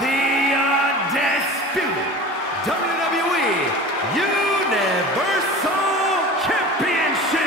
the undisputed WWE Universal Championship.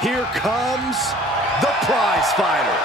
Here comes the prize fighter.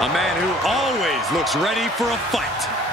A man who always looks ready for a fight.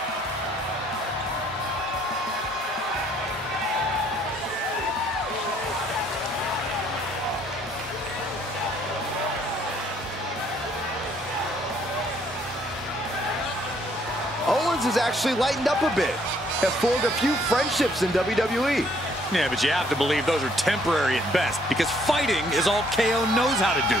Owens has actually lightened up a bit. Has formed a few friendships in WWE. Yeah, but you have to believe those are temporary at best because fighting is all KO knows how to do.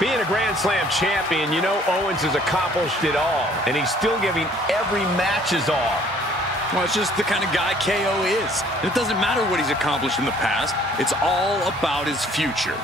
Being a Grand Slam champion, you know Owens has accomplished it all, and he's still giving every match his all. Well, it's just the kind of guy KO is. It doesn't matter what he's accomplished in the past. It's all about his future.